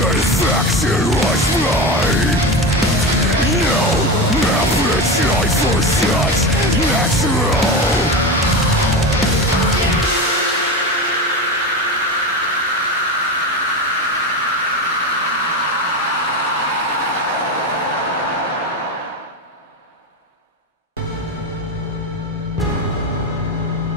Satisfaction was mine No method I for such natural!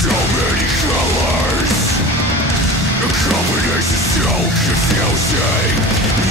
So many colors so confusing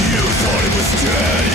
You thought it was dead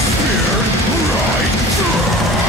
Speared right through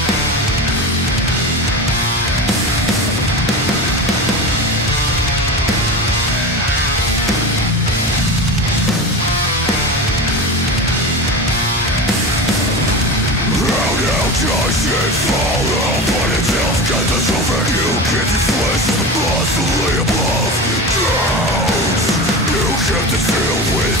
It filled with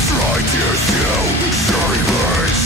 tears You shiny veins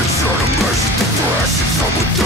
Insert a measure depression from within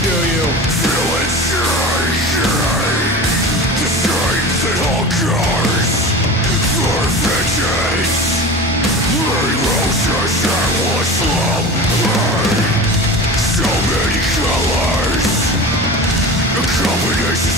Do. You feel it? Shaking? The chains that all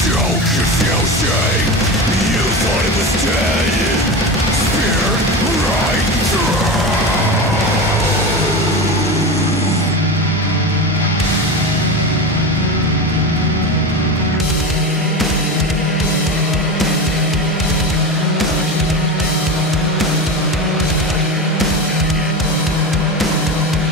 so confusing You thought it was dead Speared right through